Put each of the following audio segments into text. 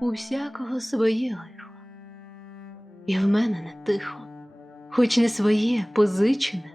у всякого своє лихо, і в мене не тихо, хоч не своє позичене,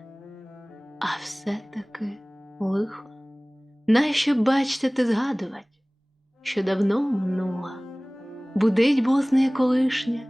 а все-таки лихо. Нащо бачте ти згадувать, що давно минуло, будить бозне колишнє,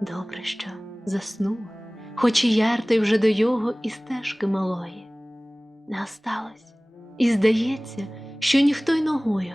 добре, що заснула, хоч і ярти вже до його і стежки малої. Не осталось, і здається, що ніхто й ногою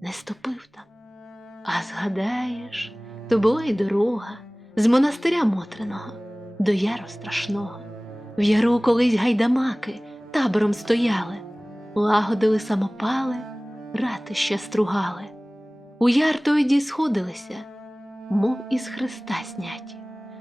не ступив там. А згадаєш, то була й дорога з монастиря Мотриного до яру страшного. В яру колись гайдамаки табором стояли, лагодили самопали, ратища стругали. У яр тоді сходилися, мов із Христа зняті,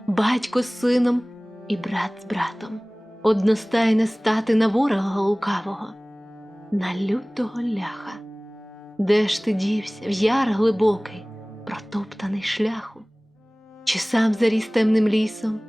батько з сином і брат з братом, одностайне стати на ворога лукавого, на лютого ляха. Де ж ти дівся в яр глибокий, протоптаний шляху? Чи сам заріс темним лісом,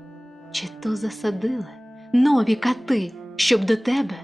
чи то засадили нові кати, щоб до тебе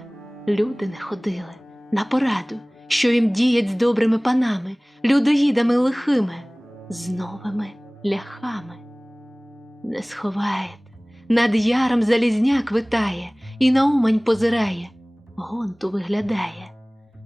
люди не ходили на пораду, що їм діять з добрими панами, людоїдами лихими, з новими ляхами? Не сховаєте, над яром залізняк витає і на умань позирає, гонту виглядає.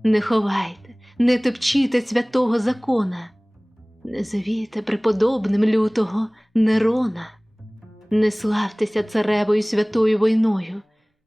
Не ховайте, не топчіте святого закона, не зовіте преподобним лютого Нерона, не славтеся царевою святою войною,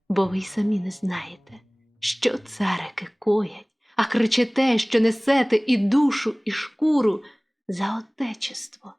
бо ви й самі не знаєте, що царики коять, а кричите, що несете і душу, і шкуру за отечество.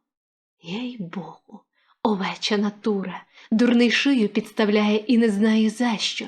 Їй Богу, овеча натура, дурний шию підставляє і не знає за що,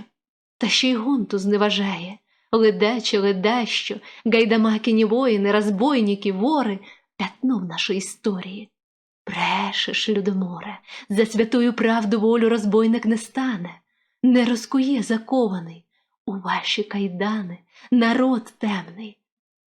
та ще й гонту зневажає. Ледаче, ледащо, гайдамакині воїни, розбойники, вори, пятно в нашої історії. Брешеш, Людоморе, за святою правду волю розбойник не стане, не розкує закований у ваші кайдани народ темний,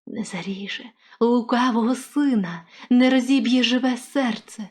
не заріже лукавого сина, не розіб'є живе серце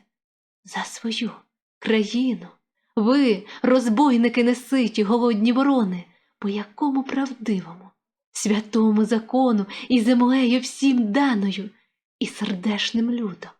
за свою країну. Ви, розбойники неситі, голодні ворони, по якому правдивому, святому закону і землею всім даною, і сердешним людом.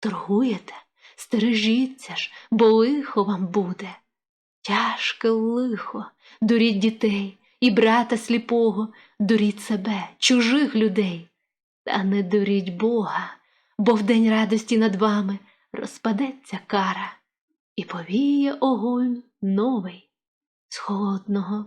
Торгуєте, стережіться ж, бо лихо вам буде. Тяжке лихо, дуріть дітей і брата сліпого, дуріть себе, чужих людей, та не дуріть Бога, бо в день радості над вами розпадеться кара, і повіє огонь новий з холодного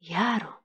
яру.